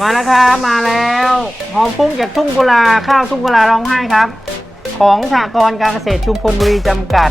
มาแล้วครับมาแล้วหอมฟุ้งจากทุ่งกุลาข้าวทุ่งกุลาร้องไห้ครับ ของสหกรณ์การเกษตรชุมพลบุรีจำกัด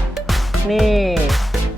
นี่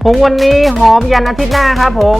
ผงวันนี้หอมยันอาทิตย์หน้าครับผม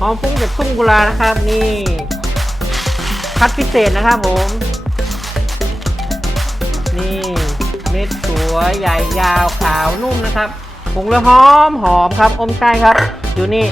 หอมฟุ้งจากทุ่งกุลานะครับ นี่คัดพิเศษนะครับผม นี่เม็ดสวยใหญ่ยาวขาวนุ่มนะครับผงแล้วหอมหอมครับอมใช่ครับ อยู่นี่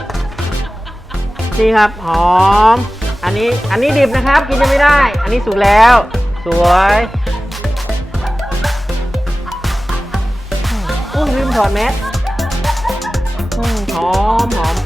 นี่ครับหอม อันนี้อันนี้ดิบนะครับ กินยังไม่ได้ อันนี้สุกแล้ว สวยอุ้ยลืมถอดแมสหอมหอม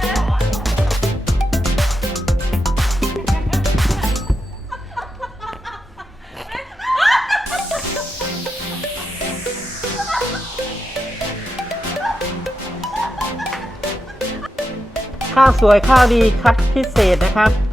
ข้าวสวยข้าวดีคัดพิเศษนะครับ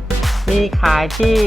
มีขายที่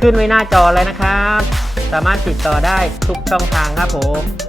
ขึ้นไว้หน้าจอเลยนะครับ สามารถติดต่อได้ทุกช่องทางครับผม